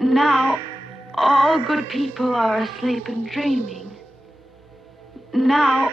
Now all good people are asleep and dreaming. Now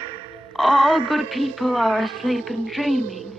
all good people are asleep and dreaming.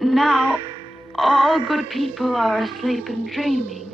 Now all good people are asleep and dreaming.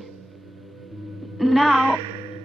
Now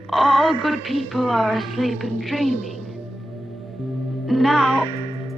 all good people are asleep and dreaming. Now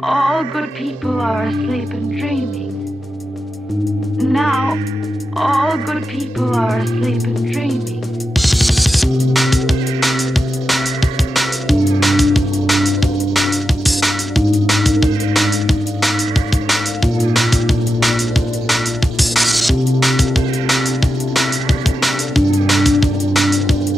all good people are asleep and dreaming. Now all good people are asleep and dreaming.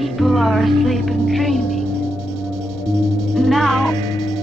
People are asleep and dreaming. Now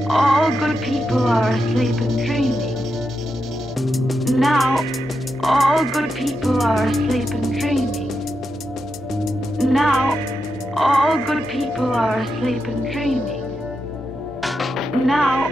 all good people are asleep and dreaming. Now all good people are asleep and dreaming. Now all good people are asleep and dreaming. Now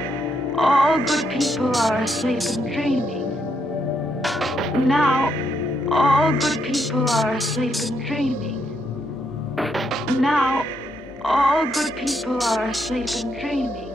all good people are asleep and dreaming. Now all good people are asleep and dreaming. Now all good people are asleep and dreaming.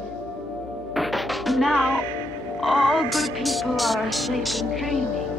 Now all good people are asleep and dreaming.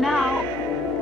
Now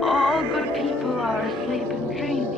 all good people are asleep and dreaming.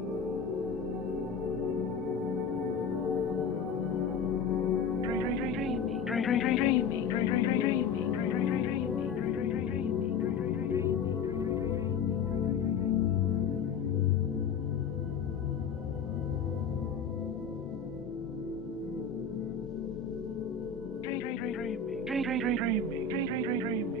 Dreaming, dreaming, dreaming, dreaming, dreaming, dreaming.